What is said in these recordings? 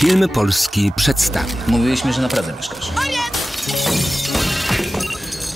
Filmy Polski przedstawia. Mówiliśmy, że naprawdę mieszkasz.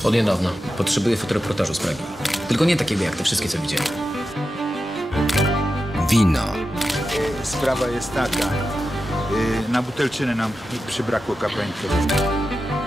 Od niedawna. Potrzebuję fotoreportażu z Pragi. Tylko nie takiego jak te wszystkie, co widziałem. Wino. Sprawa jest taka. y, Na butelczynę nam przybrakło kapeńkę.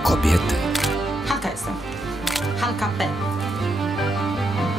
Kobiety. Halka jestem. Halka B.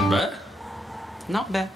B? No, B.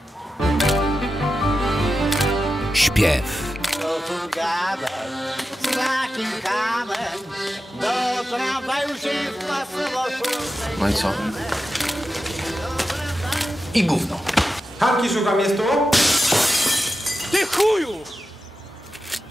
Śpiew. No i co? I gówno. Hanki szukam, jest tu? Ty chuju!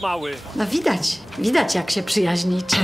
Mały. No widać, widać jak się przyjaźnicie.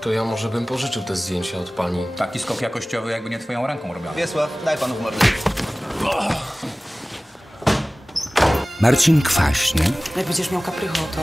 To ja może bym pożyczył te zdjęcia od pani. Taki skok jakościowy, jakby nie twoją ręką robiony. Wiesław, daj panu w mordę. Marcin Kwaśny. Jak będziesz miał kaprycho, to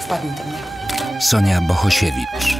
wpadnij do mnie. Sonia Bohosiewicz.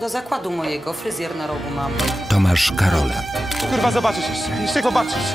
Do zakładu mojego, fryzjer na rogu mam. Tomasz Karolak. Kurwa, zobaczysz jeszcze. Jeszcze zobaczysz.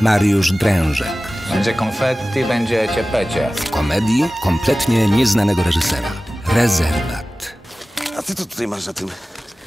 Mariusz Drężek. Będzie konfetti, będzie ciepecie. W komedii kompletnie nieznanego reżysera. Rezerwat. A ty co tutaj masz na tym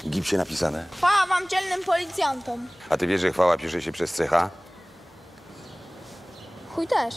gipsie napisane? Chwała wam dzielnym policjantom. A ty wiesz, że chwała pisze się przez CH? cuidar.